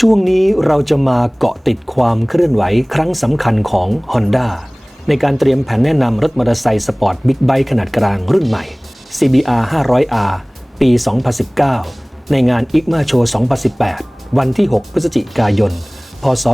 ช่วงนี้เราจะมาเกาะติดความเคลื่อนไหวครั้งสำคัญของ Honda ในการเตรียมแผนแนะนำรถมอเตอร์ไซค์สปอร์ตบิ๊กไบค์ขนาดกลางรุ่นใหม่ CBR 500R ปี 2019 ในงาน ICMA Show 2018 วันที่ 6 พฤศจิกายน พศ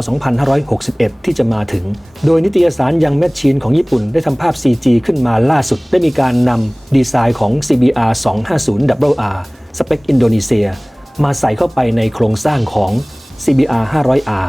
2561 ที่จะมาถึง โดยนิตยสารยังแมชชีนของญี่ปุ่นได้ทำภาพ CG ขึ้นมาล่าสุด ได้มีการนำดีไซน์ของ CBR 250RR สเปคอินโดนีเซีย มาใส่เข้าไปในโครงสร้างของ CBR 500R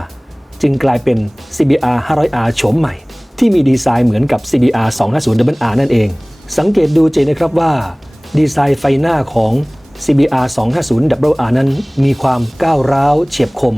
จึงกลายเป็น CBR 500R โฉมใหม่ ที่มีดีไซน์เหมือนกับ CBR 250R นั่นเอง สังเกตดูเจนะครับว่า ดีไซน์ไฟหน้าของ CBR 250R นั้นมีความก้าวร้าวเฉียบคม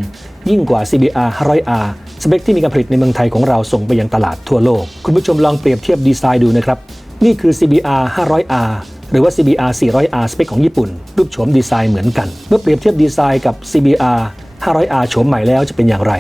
ยิ่งกว่า CBR 500R สเปคที่มีการผลิตในเมืองไทยของเราส่งไปยังตลาดทั่วโลก คุณผู้ชมลองเปรียบเทียบดีไซน์ดูนะครับ นี่คือ CBR 500R หรือว่า CBR 400R สเปคของญี่ปุ่น รูปโฉมดีไซน์เหมือนกัน เมื่อเปรียบเทียบดีไซน์กับ CBR 500R โฉมใหม่แล้วจะเป็นอย่างไร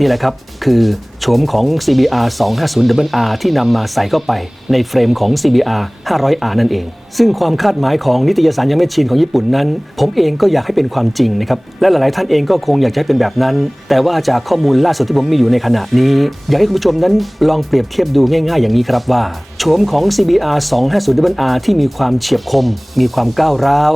นี่แหละครับคือโฉมของ CBR250R ที่นำมาใส่เข้าไปในเฟรมของ CBR 500R นั่นเอง ซึ่งความคาดหมายของนิตยสารยังไม่ชินของญี่ปุ่นนั้น ผมเองก็อยากให้เป็นความจริงนะครับ และหลายๆท่านเองก็คงอยากจะให้เป็นแบบนั้น แต่ว่าจากข้อมูลล่าสุดที่ผมมีอยู่ในขณะนี้ อยากให้คุณผู้ชมนั้นลองเปรียบเทียบดูง่าย ๆ อย่างนี้ครับว่า โฉมของ CBR 250RR ที่มีความเฉียบคม มีความก้าวร้าว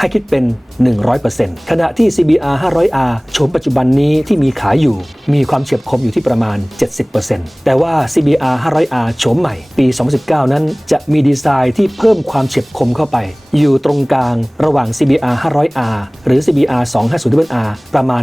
ให้คิดเป็น 100%ขณะที่ CBR 500R โฉมปัจจุบันนี้ที่มีขายอยู่ มีความเฉียบคมอยู่ที่ประมาณ 70%แต่ว่า CBR 500R โฉมใหม่ปี 2019 นั้นจะมีดีไซน์ที่เพิ่มความเฉียบคมเข้าไป อยู่ตรงกลางระหว่าง CBR 500R หรือ CBR 250RR ประมาณ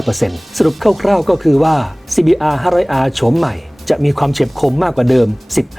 85%สรุปคร่าวๆก็คือว่า CBR 500R โฉมใหม่ จะมีความเฉียบคมมากกว่าเดิม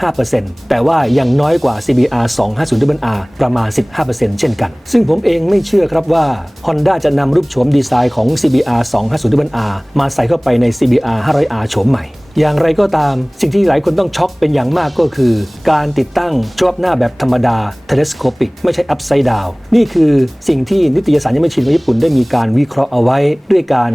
15%แต่ว่ายังน้อยกว่า CBR 250R ประมาณ 15%เช่นกัน ซึ่งผมเองไม่เชื่อครับว่า Honda จะนำรูปโฉมดีไซน์ของ CBR 250R มาใส่เข้าไปใน CBR 500R โฉมใหม่ อย่างไรก็ตาม สิ่งที่หลายคนต้องช็อกเป็นอย่างมากก็คือ การติดตั้งจอบหน้าแบบธรรมดา telescopic ไม่ใช่ upside down นี่คือสิ่งที่นิตยสารยังไม่ชินของญี่ปุ่นได้มีการวิเคราะห์เอาไว้ด้วยการ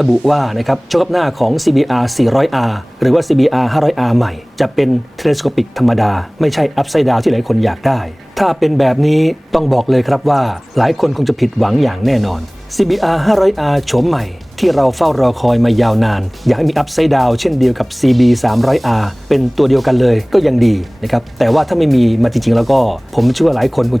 ระบุว่านะครับจอบหน้าของ CBR 400R หรือว่า CBR 500R ใหม่ จะเป็น telescopic ธรรมดา ไม่ใช่ upside down ที่หลายคนอยากได้ ถ้าเป็นแบบนี้ต้องบอกเลยครับว่าหลายคนคงจะผิดหวังอย่างแน่นอน CBR 500R โฉมใหม่ ที่เราเฝ้ารอคอยมายาวนาน อยากให้มี Upside Down เช่นเดียวกับ CB 300R เป็นตัวเดียวกันเลยก็ยังดีนะครับแต่ว่าถ้าไม่มีมาจริงๆ แล้วก็ผมเชื่อว่าหลายคนคง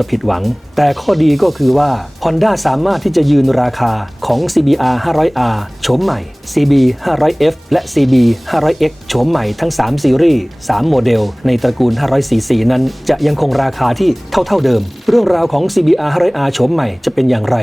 จะผิดหวัง แต่ข้อดีก็คือว่า Honda สามารถที่จะยืนราคาของ CBR 500R โฉมใหม่ CB 500F และ CB 500X โฉมใหม่ทั้ง 3 ซีรีส์ 3 โมเดล ในตระกูล 500cc นั้นจะยังคงราคาที่เท่าๆเดิม เรื่องราวของ CBR 500R โฉมใหม่จะเป็นอย่างไร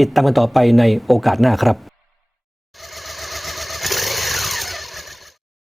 ติดตามกันต่อไปในโอกาสหน้าครับ